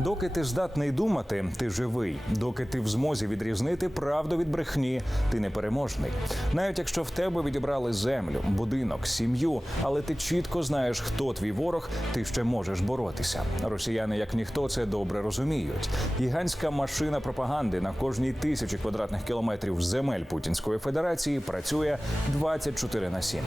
Доки ти здатний думати, ти живий. Доки ти в змозі відрізнити правду від брехні, ти непереможний. Навіть якщо в тебе відібрали землю, будинок, сім'ю, але ти чітко знаєш, хто твій ворог, ти ще можеш боротися. Росіяни, як ніхто, це добре розуміють. Гігантська машина пропаганди на кожній тисячі квадратних кілометрів земель Путінської Федерації працює 24 на 7.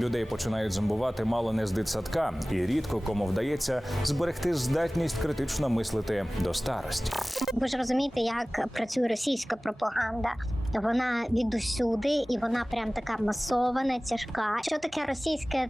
Людей починають зомбувати мало не з дитсадка, і рідко кому вдається зберегти здатність критично мислити до старості. Ви ж розумієте, як працює російська пропаганда. Вона відусюди і вона прям така масована, тяжка. Що таке російське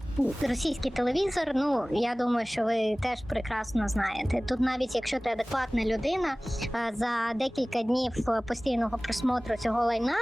російський телевізор? Ну я думаю, що ви теж прекрасно знаєте. Тут навіть якщо ти адекватна людина, е, за декілька днів постійного просмотру цього лайна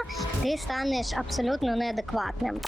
ти станеш абсолютно неадекватним.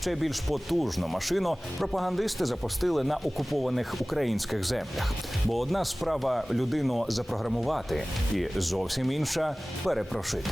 Ще більш потужну машину пропагандисти запустили на окупованих українських землях. Бо одна справа людину запрограмувати, і зовсім інша перепрошити.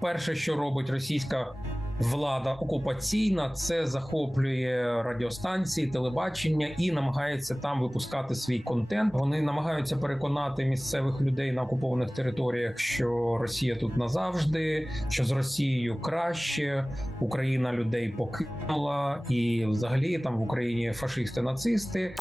Перше, що робить російська влада окупаційна, це захоплює радіостанції, телебачення і намагається там випускати свій контент. Вони намагаються переконати місцевих людей на окупованих територіях, що Росія тут назавжди, що з Росією краще, Україна людей покинула, і взагалі там в Україні фашисти, нацисти.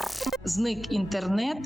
зник інтернет,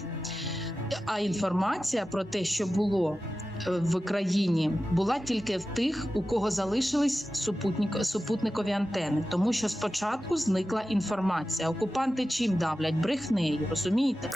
а інформація про те, що було е, в країні, була тільки в тих, у кого залишились супутник, супутникові антени, тому що спочатку зникла інформація. Окупанти чим давлять брехнею, розумієте?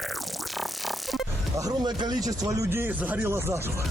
Огромное количество людей загорело заживо.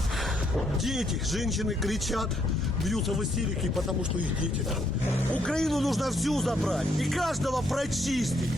Дети, женщины кричат, бьются в истерике, потому что их дети там. Украину нужно всю забрать и каждого прочистить.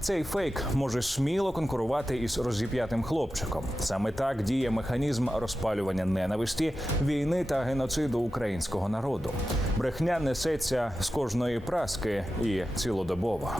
Цей фейк може сміло конкурувати із розіп'ятим хлопчиком. Саме так діє механізм розпалювання ненависті, війни та геноциду українського народу. Брехня несеться з кожної праски і цілодобово.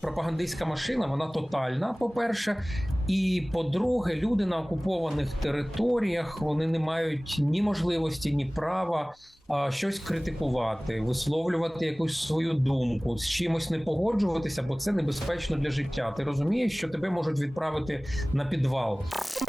пропагандистська машина вона тотальна, по-перше. І по-друге, люди на окупованих територіях вони не мають ні можливості, ні права а, щось критикувати, висловлювати якусь свою думку, з чимось не погоджуватися, бо це небезпечно для життя. Ти розумієш, що тебе можуть відправити на підвал.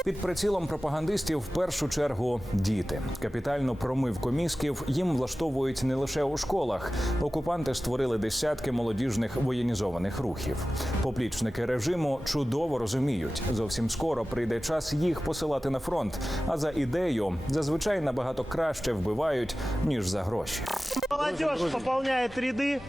Під прицілом пропагандистів в першу чергу діти. Капітальну промивку мізків їм влаштовують не лише у школах. Окупанти створили десятки молодіжних воєнізованих рухів. Поплічники режиму чудово розуміють, зовсім скоро прийде час їх посилати на фронт. А за ідею зазвичай набагато краще вбивають ніж за гроші. Молодежь пополняет ряды.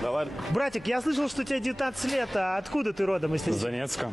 Давай Братик, я слышал, что тебе 19 лет, а откуда ты родом, если с Донецка.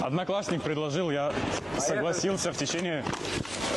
Одноклассник предложил, я согласился. В течение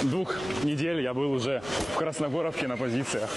двух недель я был уже в Красногоровке на позициях.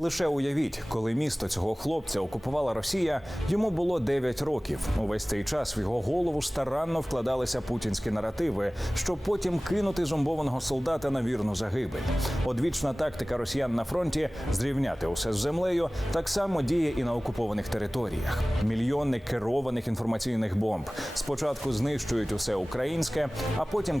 Лише уявіть, коли місто цього хлопця окупувала Росія, йому було 9 років. Увесь цей час в його голову старанно вкладалися путінські наративи, щоб потім кинути зомбованого солдата на вірну загибель. Одвічна тактика росіян на фронті зрівняти усе з землею так само діє і на окупованих територіях. Мільйони керованих інформаційних бомб спочатку знищують усе українське, а потім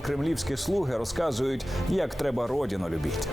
кремлівські слуги розказують, як треба родину любити.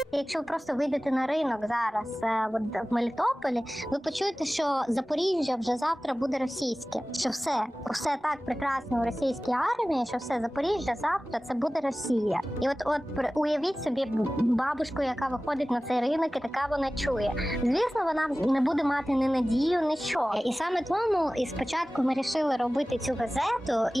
Якщо ви просто вийдете на ринок зараз е, от в Мелітополі, ви почуєте, що Запоріжжя вже завтра буде російське. Що все, все так прекрасно у російській армії, що все Запоріжжя завтра це буде Росія. І от, от уявіть собі бабушку, яка виходить на цей ринок, і така вона чує. Звісно, вона не буде мати ні надію, ні що. І саме тому і спочатку ми вирішили робити цю газету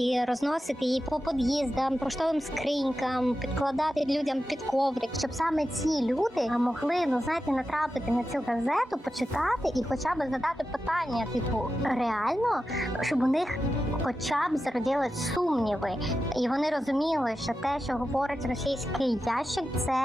і розносити її по під'їздам, поштовим скринькам, підкладати людям під коврик, щоб саме ці люди могли ну знаєте натрапити на цю газету, почитати і хоча б задати питання, типу, реально, щоб у них хоча б зародились сумніви, і вони розуміли, що те, що говорить російський ящик, це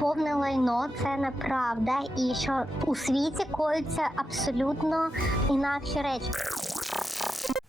повне лайно, це неправда, і що у світі коються абсолютно інакші речі.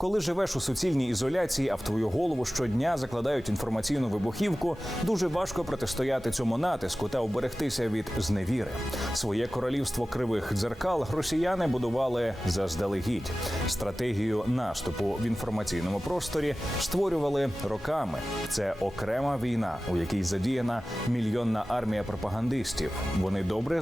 Коли живеш у суцільній ізоляції, а в твою голову щодня закладають інформаційну вибухівку, дуже важко протистояти цьому натиску та уберегтися від зневіри. Своє королівство кривих дзеркал росіяни будували заздалегідь. Стратегію наступу в інформаційному просторі створювали роками. Це окрема війна, у якій задіяна мільйонна армія пропагандистів. Вони добре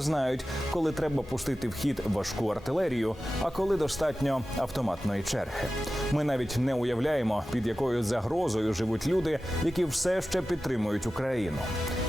знають, коли треба пустити в хід важку артилерію, а коли достатньо автоматної черги. Ми навіть не уявляємо, під якою загрозою живуть люди, які все ще підтримують Україну.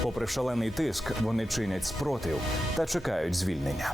Попри шалений тиск, вони чинять спротив та чекають звільнення.